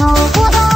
走过动